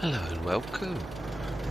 Hello and welcome.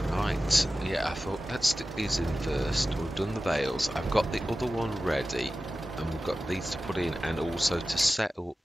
Right, yeah, I thought let's stick these in first. We've done the veils. I've got the other one ready, and we've got these to put in, and also to set up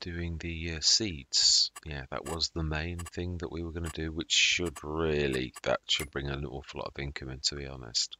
doing the uh, seeds. Yeah, that was the main thing that we were going to do, which should really that should bring an awful lot of income in, to be honest.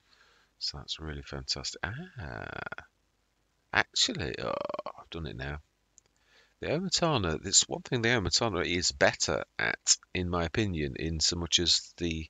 So that's really fantastic. Ah, actually, oh, I've done it now. The Omatana, this one thing the Omatana is better at, in my opinion, in so much as the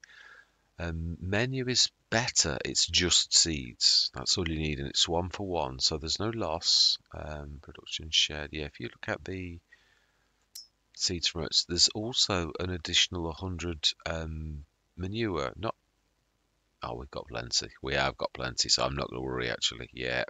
um, menu is better. It's just seeds. That's all you need, and it's one for one, so there's no loss. Um, production shared. Yeah, if you look at the seeds from it, there's also an additional 100 um, manure. Not. Oh, we've got plenty. We have got plenty, so I'm not going to worry. Actually, yeah,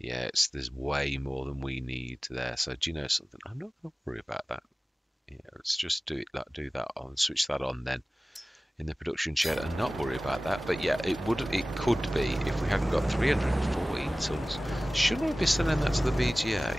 yeah, it's there's way more than we need there. So do you know something? I'm not going to worry about that. Yeah, let's just do it. That do that on, switch that on then in the production shed, and not worry about that. But yeah, it would, it could be if we hadn't got 314 tons. Shouldn't we be sending that to the BGA?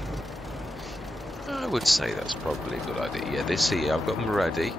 I would say that's probably a good idea. Yeah, this here, I've got them ready,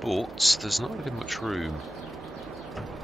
but there's not really much room.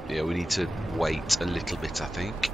Yeah, we need to wait a little bit, I think.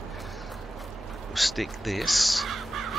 We'll stick this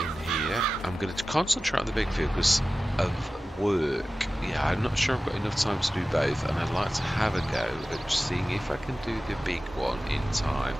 in here. I'm going to concentrate on the big field because of work. Yeah, I'm not sure I've got enough time to do both, and I'd like to have a go at seeing if I can do the big one in time.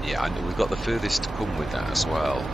Yeah, I know we've got the furthest to come with that as well.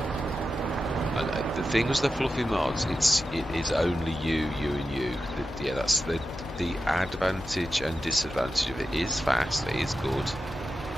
And uh, the thing with the fluffy mods, it's it is only you, you, and you. The, yeah, that's the the advantage and disadvantage of it. Is fast, it is good,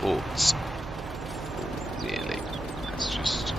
but it's just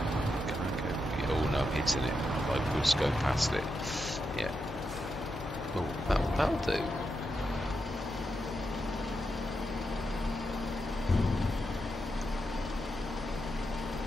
oh no, I'm hitting it. Like we're just going past it. Yeah. Oh, that, that'll do.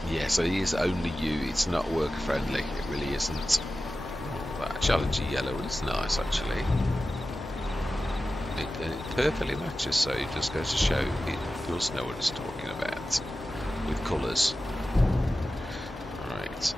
Yeah, so it is only you. It's not work friendly. It really isn't. Oh, that challenging yellow is nice, actually. It, it perfectly matches, so it just goes to show it does know what it's talking about with colours. Right.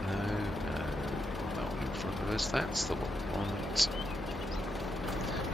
No, no. That one in front of us. That's the one we want.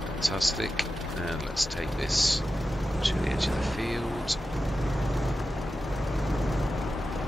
Fantastic. And let's take this to the edge of the field.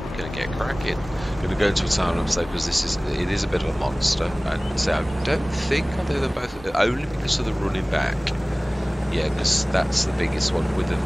We're going to get cracking. I'm going to go into a time episode because this is it is a bit of a monster. And so I don't think I'll do them both only because of the running back. Yeah, because that's the biggest one with the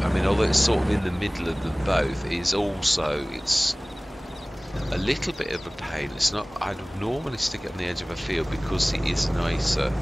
I mean, although it's sort of in the middle of them both, is also it's a little bit of a pain. It's not. I'd normally stick it on the edge of a field because it is nicer.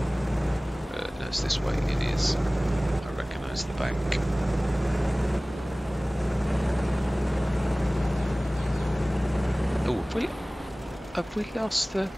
Uh, no, it's this way. It is. I recognise the bank. Oh, have we have we lost the?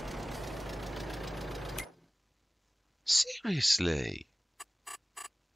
Seriously.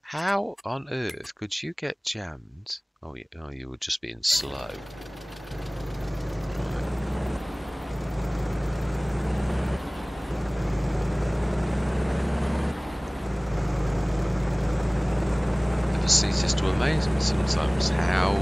How on earth could you get jammed? Oh, yeah, oh you were just being slow. It ceases to amaze me sometimes how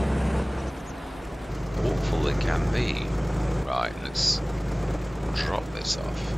awful it can be. Right, let's drop this off.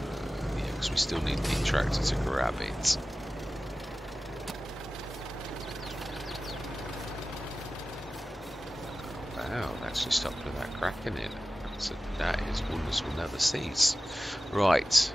Uh, yeah because we still need the tractor to grab it. Wow, actually stopped with that cracking in. So that is wonders will never cease. Right,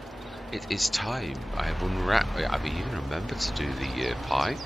it is time. I have unwrapped. I've even remembered to do the uh, pipe.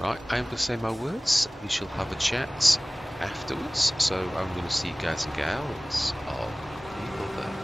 Right, I'm going to say my words. We shall have a chat afterwards. So I'm going to see you guys and gals on the other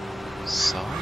side.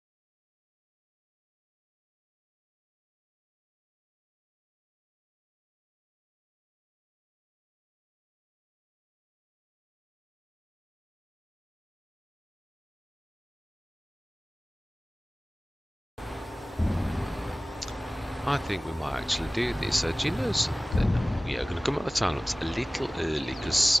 I think we might actually do this. So do you know something? Yeah, I'm going to come at the time lapse a little early because,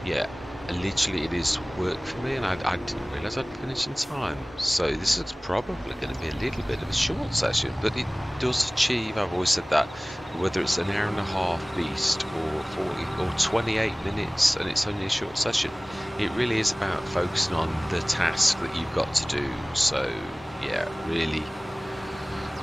yeah, literally it is work for me and I, I didn't realise I'd finish in time. So this is probably going to be a little bit of a short session, but it does achieve, I've always said that, whether it's an hour and a half beast or 40 or 28 minutes and it's only a short session, it really is about focusing on the task that you've got to do. So yeah, really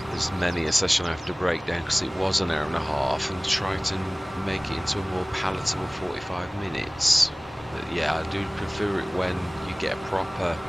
there's many a session I have to break down because it was an hour and a half and try to make it into a more palatable 45 minutes but yeah, I do prefer it when you get a proper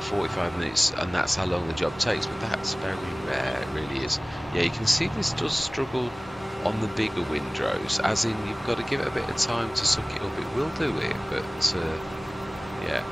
45 minutes and that's how long the job takes, but that's very rare, it really is. Yeah, you can see this does struggle on the bigger windrows, as in you've got to give it a bit of time to suck it up. It will do it, but uh, yeah.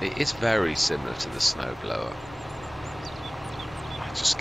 It is very similar to the snowblower.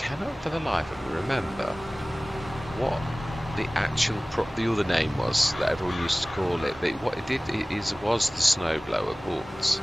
I cannot for the life of me remember what the actual the other name was that everyone used to call it. But what it did it is was the snowblower, but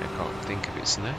I can't think of its name.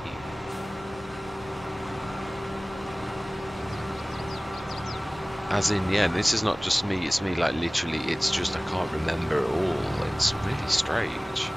As in, yeah, this is not just me, it's me, like, literally, it's just I can't remember at all. It's really strange.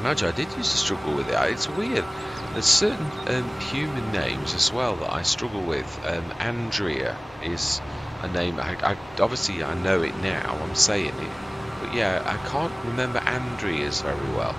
Imagine, I did used to struggle with it. It's weird. There's certain um, human names as well that I struggle with. Um, Andrea is a name. I, I, obviously I know it now. I'm saying it, but yeah, I can't remember Andrea's very well.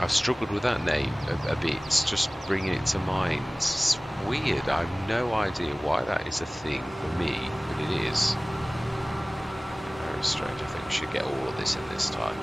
I've struggled with that name a, a bit, It's just bringing it to mind. It's weird. I have no idea why that is a thing for me, but it is. Very strange. I think we should get all of this in this time.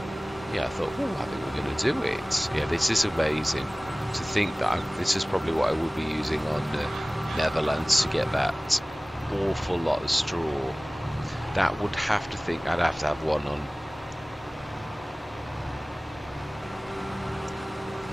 Yeah, I thought, oh, I think we're going to do it. Yeah, this is amazing to think that I, this is probably what I would be using on uh, Neverlands to get that awful lot of straw. That would have to think I'd have to have one on.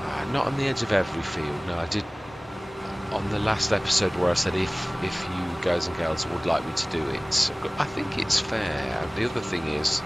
Uh, not on the edge of every field. No, I did on the last episode where I said if if you guys and girls would like me to do it. I think it's fair. The other thing is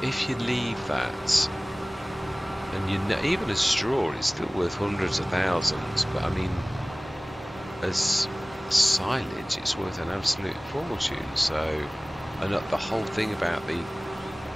if you leave that and you know, even a straw is still worth hundreds of thousands but I mean as silage it's worth an absolute fortune. So and uh, the whole thing about the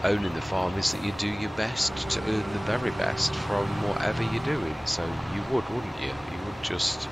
owning the farm is that you do your best to earn the very best from whatever you're doing. So you would wouldn't you? You would just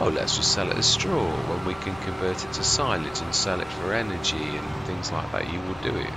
oh let's just sell it as straw. When we can convert it to silage and sell it for energy and things like that you would do it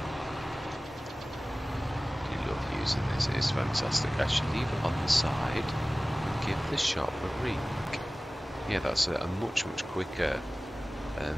using this. It is fantastic. I should leave it on the side and give the shop a ring. Yeah, that's a, a much, much quicker... Um,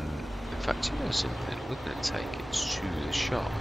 in fact, you know something? We're going to take it to the shop.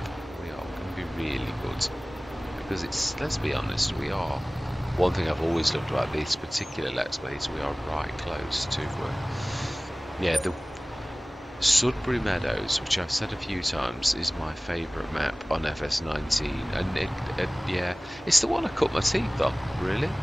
We are going to be really good. Because it's, let's be honest, we are... One thing I've always loved about this particular Let's Play is we are right close to... Uh, yeah, the Sudbury Meadows, which I've said a few times, is my favourite map on FS19, and it, it, yeah, it's the one I cut my teeth on. Really,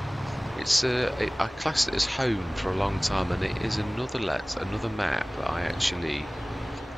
it's uh, it, I classed it as home for a long time, and it is another let another map that I actually,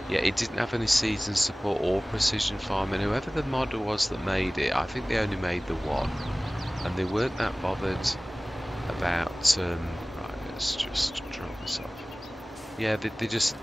yeah, it didn't have any season support or precision farming. Whoever the modder was that made it, I think they only made the one, and they weren't that bothered about. Um, right, let's just drop this off. Yeah, they, they just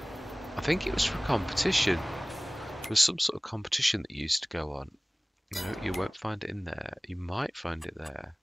I think it was for competition. There was some sort of competition that used to go on. No, you won't find it in there. You might find it there.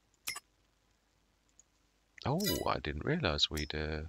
Oh, I didn't realise we'd... Uh...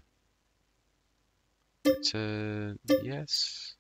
But, uh, yes.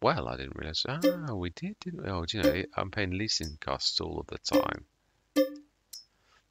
Well, I didn't realise. Ah, we did, didn't we? Oh, do you know, I'm paying leasing costs all of the time.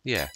Yeah,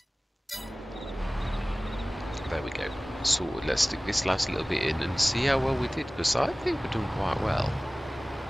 there we go. Sorted. Let's stick this last little bit in and see how well we did, because I think we're doing quite well.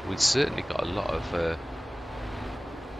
We've certainly got a lot of... Uh,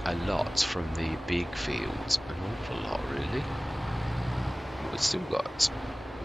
a lot from the big fields. An awful lot, really. We've still got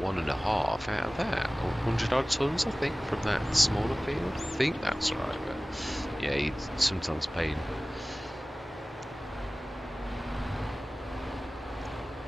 one and a half out of that. 100 odd tons, I think, from that smaller field. I think that's right, but yeah, he's sometimes paying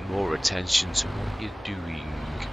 more attention to what you're doing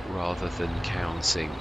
rather than counting.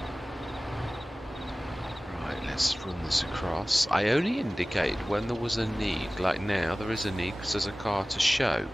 Right, let's run this across. I only indicated when there was a need. Like now, there is a need because there's a car to show.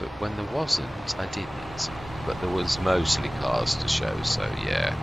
But when there wasn't, I didn't. But there was mostly cars to show, so yeah.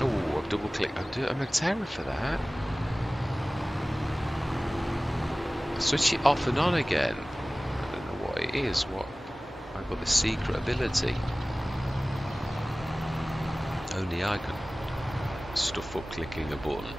Oh, I've double clicked. I'm, I'm a terror for that. Switch it off and on again. I what it is. What I've got the secret ability. Only I can stuff up clicking a button.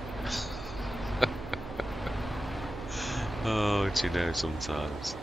oh, do you know sometimes?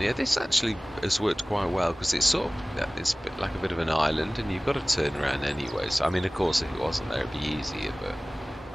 Yeah, this actually has worked quite well because it's sort of it's like a bit of an island, and you've got to turn around anyway. So I mean, of course, if it wasn't there, it'd be easier. But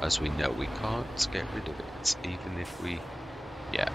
as we know, we can't get rid of it, even if we, yeah,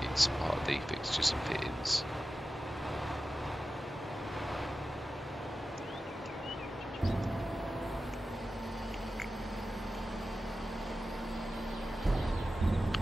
it's part of the fixtures and fittings.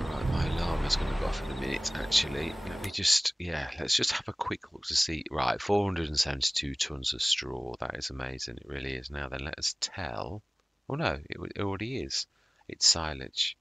Right, my alarm is going to go off in a minute actually. Let me just, yeah, let's just have a quick look to see. Right, 472 tons of straw. That is amazing. It really is. Now then, let us tell. Oh no, it, it already is. It's silage.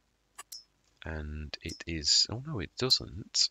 And it is, oh no, it doesn't.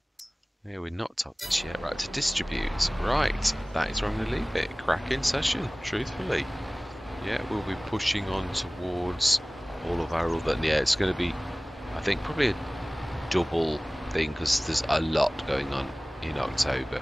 Yeah, we're not top this yet. Right, to distribute. Right, that is where I'm going to leave it. Cracking session, truthfully. Yeah, we'll be pushing on towards all of our other, yeah, it's going to be, I think, probably a double thing because there's a lot going on in October.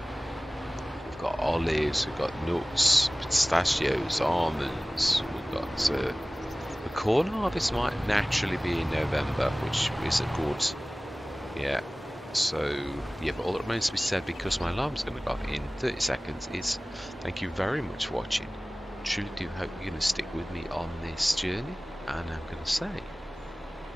We've got olives, we've got nuts, pistachios, almonds, we've got uh, corn harvest might naturally be in November, which is a good, yeah. So, yeah, but all that remains to be said because my alarm's going to go off in 30 seconds is thank you very much for watching. Truly do hope you're going to stick with me on this journey, and I'm going to say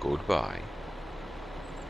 goodbye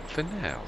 for now.